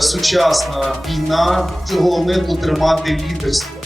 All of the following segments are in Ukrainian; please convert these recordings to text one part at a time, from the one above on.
сучасна війна, що головне тут тримати лідерство,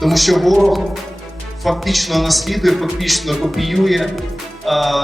тому що ворог фактично наслідує, фактично копіює е,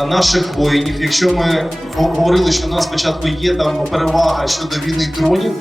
наших воїнів. Якщо ми говорили, що у нас спочатку є там перевага щодо війни дронів,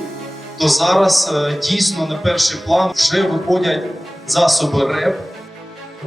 то зараз е, дійсно на перший план вже виходять засоби РЕП.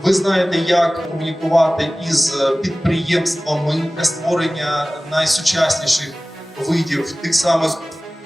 Ви знаєте, як комунікувати із е, підприємствами для створення найсучасніших видів тих самих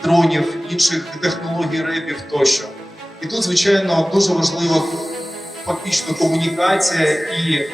дронів, інших технологій репів тощо. І тут, звичайно, дуже важлива фактично комунікація і е,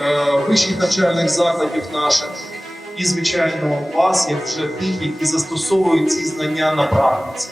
вищих навчальних закладів наших, і, звичайно, вас, як вже тих, які застосовують ці знання на практиці.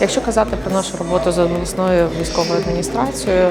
Якщо казати про нашу роботу з обласною військовою адміністрацією,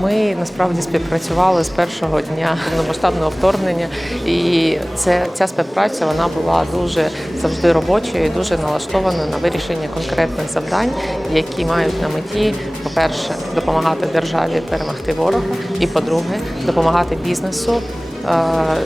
ми насправді співпрацювали з першого дня повномасштабного вторгнення, і це ця співпраця вона була дуже завжди робочою і дуже налаштованою на вирішення конкретних завдань, які мають на меті, по-перше, допомагати державі перемогти ворога, і по-друге, допомагати бізнесу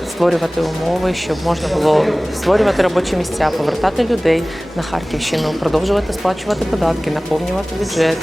створювати умови, щоб можна було створювати робочі місця, повертати людей на Харківщину, продовжувати сплачувати податки, наповнювати бюджет.